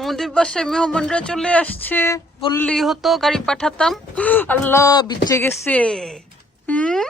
আমাদের বাসায় মেহমানরা চলে আসছে। বললেই হতো গাড়ি পাঠাতাম। আল্লাহ বিচ্ছে গেছে। হুম?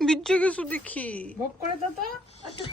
বিচ্ছে গেছো দেখি। মুখ করে তো। আচ্ছা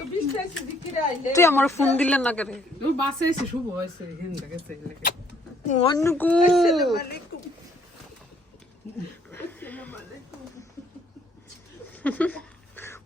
তুই আমার ফোন দিলে না করে ও বাসে এসে শুভ হয়েছে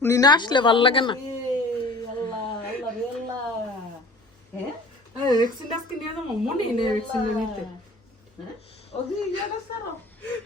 উনি না আসলে ভালো লাগে না। হ্যাঁ? ভ্যাকসিন আজকে নিয়ে যাব মনেই নেই ভ্যাকসিন নিতে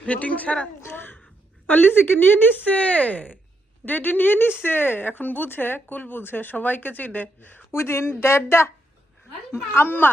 হেটিং ছাড়া অলিজিকে নিয়ে নিচ্ছে ডেডি নিয়ে নিচ্ছে এখন বুঝে কুল বুঝে সবাইকে চিনে। উইদিন ড্যাডা আম্মা।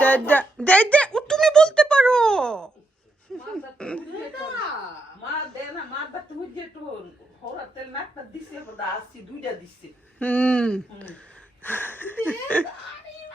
ড্যাডা ড্যাডা ও তুমি বলতে পারো। হুম।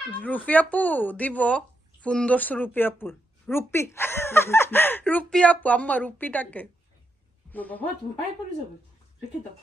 রুপি আপু দিব সুন্দর রুপি আপুর। রুপি। রুপি আপু আম্মা রুপিটাকে। বাবা তুমি পায়ে পড়ে যাবে। রেখে দাও।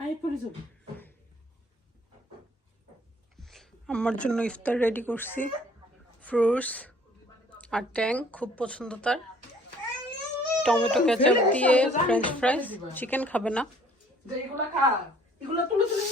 পায়ে পড়ে যাবে। আমার জন্য ইফতার রেডি করছি। ফ্রুটস আর ট্যাং খুব পছন্দ তার। টমেটো কেচাপ দিয়ে ফ্রেঞ্চ ফ্রাইস চিকেন খাবে না। যে এগুলা খা এগুলা তুলে তুলে।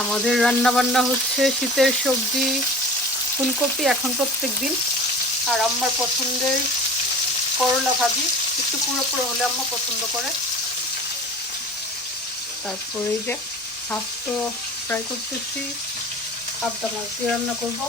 আমাদের রান্না বান্না হচ্ছে শীতের সবজি, ফুলকপি এখন প্রত্যেক দিন আর আমার পছন্দের করলা ভাজি, একটু পুরো পুরো হলে আম্মা পছন্দ করে। তারপরে যে হাফ তো ফ্রাই করতেছি। হাফটা মাছ দিয়ে রান্না করব।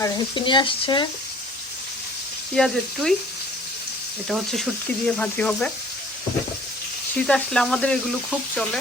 আর হেপি নিয়ে আসছে পেঁয়াজের টুই। এটা হচ্ছে শুটকি দিয়ে ভাজি হবে। শীত আসলে আমাদের এগুলো খুব চলে।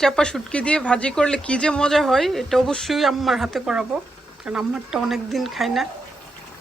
চাপা শুটকি দিয়ে ভাজি করলে কি যে মজা হয় এটা অবশ্যই আম্মার হাতে করাবো। কারণ আম্মারটা অনেক দিন খাই না।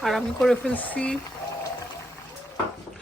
আর আমি করে ফেলছি।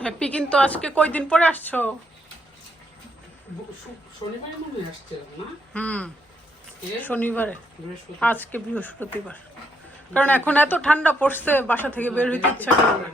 হ্যাপি কিন্তু আজকে কয়দিন পরে আসছো? হুম। শনিবারে। আজকে বৃহস্পতিবার। কারণ এখন এত ঠান্ডা পড়ছে বাসা থেকে বের হইতে ইচ্ছা করে না।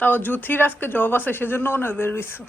তাও জুথির আজকে জব আছে সেজন্য বের হইছো।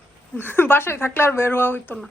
বাসায় থাকলে আর বের হওয়া হইতো না।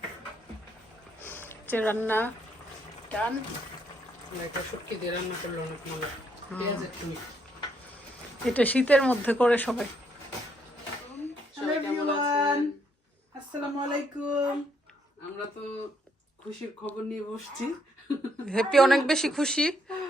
যে রান্না। টান এটা শুটকি দিয়ে রান্না করলে অনেক মজা। পেঁয়াজের তুমি এটা শীতের মধ্যে করে সবাই। আসসালামু আলাইকুম। আমরা তো খুশির খবর নিয়ে বসছি। হ্যাপি অনেক বেশি খুশি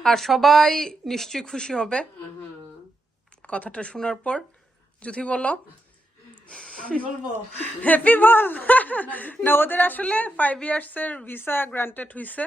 আর সবাই নিশ্চয়ই খুশি হবে। হ্যাঁ। কথাটা শোনার পর জুথি বলো। হ্যাপি বল। না ওদের আসলে ফাইভ ইয়ার্স এর ভিসা গ্রান্টেড হইছে।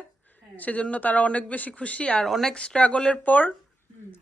সেজন্য তারা অনেক বেশি খুশি আর অনেক স্ট্রাগলের পর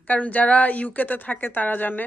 কারণ যারা ইউকেতে থাকে তারা জানে।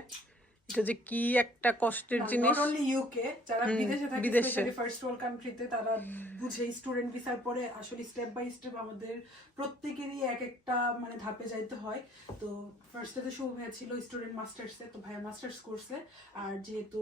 এটা যে কি একটা কষ্টের জিনিস। নট অনলি ইউকে যারা বিদেশে থাকে। স্পেশালি ফার্স্ট ওয়ার্ল্ড কান্ট্রিতে তারা বুঝে স্টুডেন্ট ভিসার পরে আসলে স্টেপ বাই স্টেপ আমাদের প্রত্যেকেরই এক একটা মানে ধাপে যাইতে হয়। তো ফার্স্টে তো শুভ ভাইয়া ছিল স্টুডেন্ট মাস্টার্সে তো ভাইয়া মাস্টার্স করছে আর যেহেতু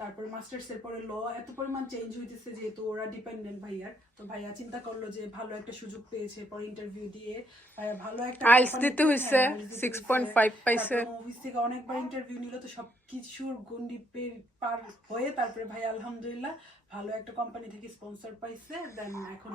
তারপরে মাস্টার্স এর পরে ল এত পরিমাণ চেঞ্জ হইতেছে যেহেতু ওরা ডিপেন্ডেন্ট ভাইয়ার। তো ভাইয়া চিন্তা করল যে ভালো একটা সুযোগ পেয়েছে পরে ইন্টারভিউ দিয়ে ভাইয়া ভালো একটা আইএলটিএস দিতে হইছে, হ্যাঁ, দিতে 6.5 পাইছে। অফিস থেকে অনেকবার ইন্টারভিউ নিল তো সবকিছুর গন্ডি পে- পার হয়ে তারপরে ভাই আলহামদুলিল্লাহ ভালো একটা কোম্পানি থেকে স্পন্সর পাইছে দেন এখন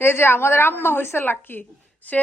এই যে আমাদের আম্মা হইছে লাকি সে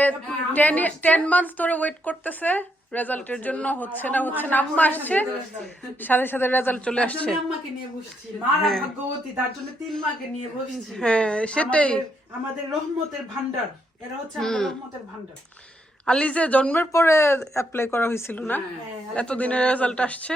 টেন টেন মান্থস ধরে ওয়েট করতেছে রেজাল্টের জন্য হচ্ছে না হচ্ছে না আম্মা আসছে। সাথে সাথে রেজাল্ট চলে আসছে। আম্মাকে নিয়ে বসছি মারা ভাগ্যবতী তার জন্য তিন মাকে নিয়ে বসছি। হ্যাঁ সেটাই। আমাদের- আমাদের রহমতের ভান্ডার এরা হচ্ছে আমাদের রহমতের ভান্ডার আলি যে জন্মের পরে অ্যাপ্লাই করা হয়েছিল না? হ্যাঁ, এতদিনের রেজাল্ট আসছে।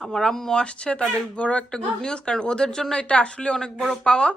আমার আম্মু আসছে তাদের বড় একটা গুড নিউজ কারণ ওদের জন্য এটা আসলে অনেক বড় পাওয়া।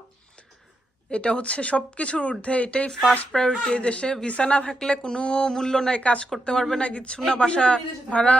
এটা হচ্ছে সব কিছুর ঊর্ধ্বে এটাই ফার্স্ট প্রায়োরিটি এই দেশে। ভিসা না থাকলে কোনো মূল্য নাই কাজ করতে পারবে না কিচ্ছু না বাসা ভাড়া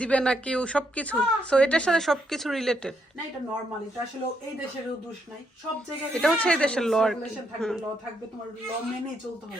দিবে না কেউ সবকিছু। সো এটার সাথে সবকিছু রিলেটেড না এটা নর্মাল এটা আসলে এই দেশের দোষ নাই। সব জায়গায় এটা হচ্ছে এই দেশের কি। থাকবে ল থাকবে তোমার ল মেনেই চলতে হবে।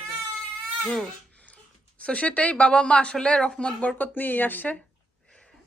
সো সেটাই বাবা মা আসলে রহমত বরকত নিয়ে আসে।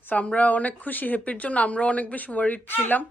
সো আমরা অনেক খুশি হ্যাপির জন্য আমরা অনেক বেশি ওয়ারিড ছিলাম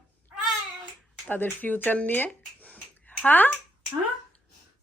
তাদের ফিউচার নিয়ে। হ্যাঁ? হ্যাঁ?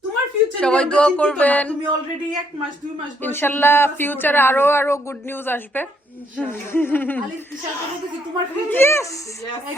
তোমার ফিউচার সবাই দোয়া করবেন। তুমি অলরেডি এক মাস দুই মাস বয়সে ইনশাল্লাহ ফিউচারে আরও আরও গুড নিউজ আসবে।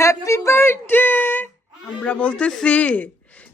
হ্যাপি বার্থডে আমরা বলতেছি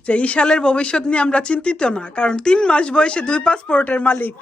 যে ইশালের ভবিষ্যৎ নিয়ে আমরা চিন্তিত না কারণ তিন মাস বয়সে দুই পাসপোর্টের মালিক।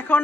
এখন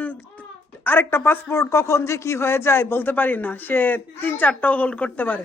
আরেকটা পাসপোর্ট কখন যে কি হয়ে যায় বলতে পারি না। সে তিন চারটাও হোল্ড করতে পারে।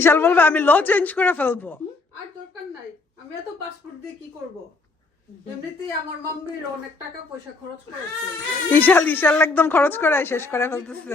ইশাল বলবে আমি ল চেঞ্জ করে ফেলব। আর দরকার নাই। আমি এত পাসপোর্ট দিয়ে কি করব? এমনিতেই আমার মাম্মির অনেক টাকা পয়সা খরচ করেছে। ইশাল ইশাল একদম খরচ করে শেষ করে ফেলতেছে।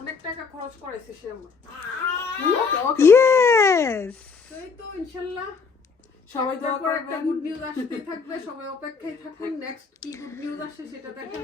অনেক টাকা খরচ করেছে সে আমার। ইয়েস তো সবাই দোয়া করবেন একটা গুড নিউজ আসতেই থাকবে সবাই অপেক্ষায় থাকুন নেক্সট কি গুড নিউজ আসে সেটা দেখার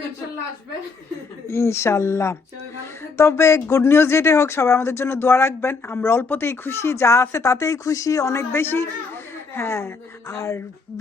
ইনশাআল্লাহ ইনশাল্লাহ। আসবে থাকবে তবে গুড নিউজ যেটাই হোক সবাই আমাদের জন্য দোয়া রাখবেন। আমরা অল্পতেই খুশি যা আছে তাতেই খুশি অনেক বেশি। হ্যাঁ আর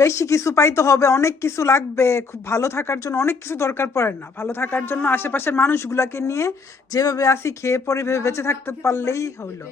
বেশি কিছু পাইতে হবে অনেক কিছু লাগবে খুব ভালো থাকার জন্য অনেক কিছু দরকার পড়ে না। ভালো থাকার জন্য আশেপাশের মানুষগুলোকে নিয়ে যেভাবে আসি খেয়ে পরে ভেবে বেঁচে থাকতে পারলেই হলো।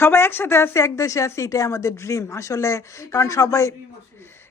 সবাই একসাথে আছি এক দেশে আছি এটাই আমাদের ড্রিম আসলে কারণ সবাই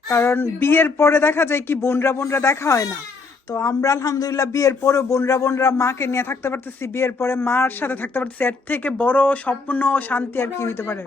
কারণ বিয়ের পরে দেখা যায় কি বোনরা বোনরা দেখা হয় না। তো আমরা আলহামদুলিল্লাহ বিয়ের পরে বোনরা বোনরা মাকে নিয়ে থাকতে পারতেছি বিয়ের পরে মার সাথে থাকতে পারতেছি। এর থেকে বড় স্বপ্ন শান্তি আর কি হইতে পারে।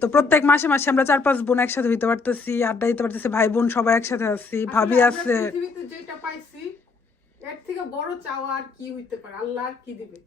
তো প্রত্যেক মাসে মাসে আমরা চার পাঁচ বোন একসাথে হইতে পারতেছি আড্ডা দিতে পারতেছি ভাই বোন সবাই একসাথে আছি ভাবি আছে। যেটা পাইছি এর থেকে বড় চাওয়া আর কি হইতে পারে? আল্লাহ আর কি দিবে?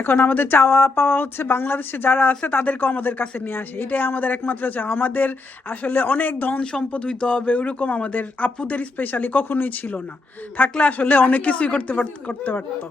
এখন আমাদের চাওয়া পাওয়া হচ্ছে বাংলাদেশে যারা আছে তাদেরকেও আমাদের কাছে নিয়ে আসে। এটাই আমাদের একমাত্র চাওয়া। আমাদের আসলে অনেক ধন সম্পদ হইতে হবে ওইরকম আমাদের আপুদের স্পেশালি কখনোই ছিল না। থাকলে আসলে অনেক কিছুই করতে করতে পারতো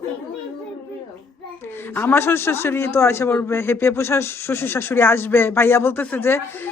আমার শ্বশুর শাশুড়ি তো আসে বলবে হেপি আপু শ্বশুর শাশুড়ি আসবে। ভাইয়া বলতেছে যে আসলে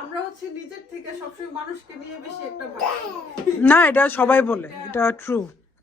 আমরা হচ্ছে নিজের থেকে সবসময় মানুষকে নিয়ে বেশি একটা ভাবি। না এটা সবাই বলে এটা ট্রু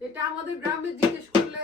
এটা আমাদের গ্রামে জিজ্ঞেস করলে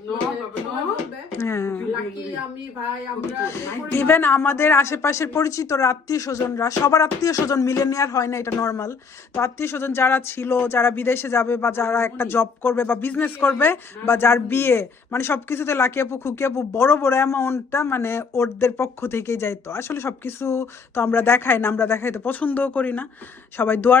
মানে বলবে হ্যাঁ। লাকি আমি ভাই আমরা যে পরিবার- ইভেন আমাদের আশেপাশের পরিচিত আত্মীয় স্বজনরা সবার আত্মীয় স্বজন মিলে নেওয়ার হয় না এটা নর্মাল তো আত্মীয় স্বজন যারা ছিল যারা বিদেশে যাবে বা যারা একটা জব করবে বা বিজনেস করবে বা যার বিয়ে মানে সবকিছুতে লাকি আপু খুকি আপু বড় বড় অ্যামাউন্টটা মানে ওদের পক্ষ থেকেই যাইতো আসলে সবকিছু তো আমরা দেখাই না আমরা দেখাইতে পছন্দও করি না। সবাই দোয়া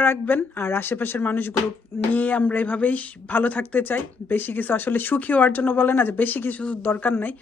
রাখবেন আর আশেপাশের মানুষগুলো নিয়ে আমরা এইভাবেই ভালো থাকতে চাই। বেশি কিছু আসলে সুখী হওয়ার জন্য বলে না যে বেশি কিছু দরকার নাই।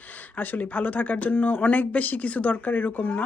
আসলে ভালো থাকার জন্য অনেক বেশি কিছু দরকার এরকম না।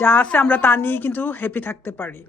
যা আছে আমরা তা নিয়ে কিন্তু হ্যাপি থাকতে পারি।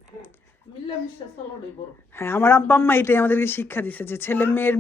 হ্যাঁ আমার আব্বা আম্মা এটাই আমাদেরকে শিক্ষা দিছে যে ছেলে মেয়ের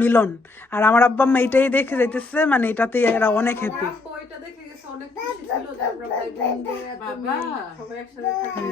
মিলন। আর আমার আব্বা আম্মা এটাই দেখে যাইতেছে মানে এটাতেই এরা অনেক হ্যাপি আব্বু এটা দেখে গেছে অনেক খুশি ছিল যে আমরা ভাই বোনদের এত বাবা। মিল, সবাই একসাথে থাকি।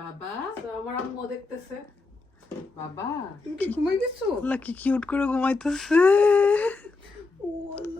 বাবা। তো আমার আম্মু দেখতেছে। বাবা। তুমি কি ঘুমাই গেছো আল্লাহ কি কিউট করে ঘুমাইতেছে।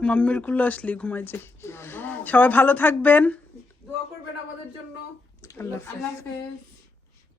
মাম্মির কুলো আসলে ঘুমাই যাই সবাই ভালো থাকবেন। দোয়া করবেন আমাদের জন্য। আল্লাহ হাফেজ।